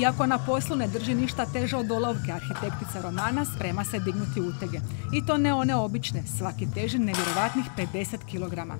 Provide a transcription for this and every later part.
Iako na poslu ne drži ništa teže od olovke, arhitektica Romana sprema se dignuti utege. I to ne one obične, svaki teži nevjerovatnih 50 kg.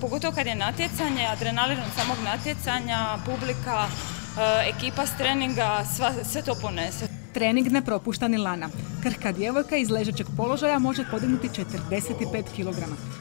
Pogotovo kad je natjecanje, adrenalin samog natjecanja, publika, e, ekipa s treninga, sve to ponese. Trening ne propušta ni Lana. Krhka djevojka iz ležećeg položaja može podignuti 45 kg.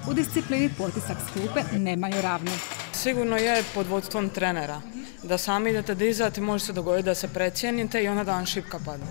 U disciplini potisak skupe nemaju ravne. Sigurno je pod vodstvom trenera. Da sami idete dizati, može se dogoditi da se precijenite i onda da vam šipka padne.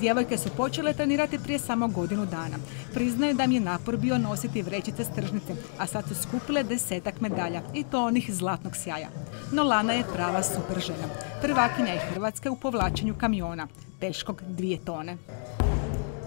Djevojke su počele trenirati prije samo godinu dana. Priznaju da im je napor bio nositi vrećice s tržnice, a sad su skupile desetak medalja i to onih zlatnog sjaja. No Lana je prava super žena. Prvakinja je Hrvatske u povlačenju kamiona, teškog dvije tone.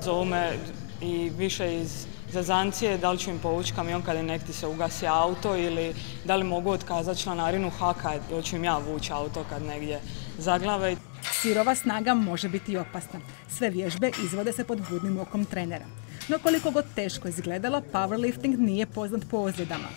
Zovu me i više iz zazancije da li ću im povući kamion kada nekti se ugasi auto ili da li mogu otkazati članarinu haka ili ću im ja vući auto kad negdje zaglave. Sirova snaga može biti opasna. Sve vježbe izvode se pod budnim okom trenera. No koliko god teško izgledalo, powerlifting nije poznat po ozljedama.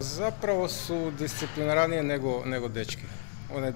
Zapravo su discipliniranije nego, nego dečki. One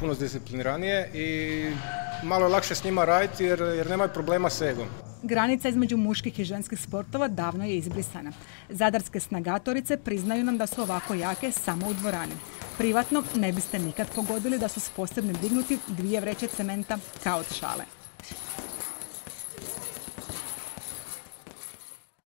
puno discipliniranije i malo je lakše s njima raditi jer, jer nemaju problema s egom. Granica između muških i ženskih sportova davno je izbrisana. Zadarske snagatorice priznaju nam da su ovako jake samo u dvorani. Privatno ne biste nikad pogodili da su sposobni dignuti dvije vreće cementa kao od šale.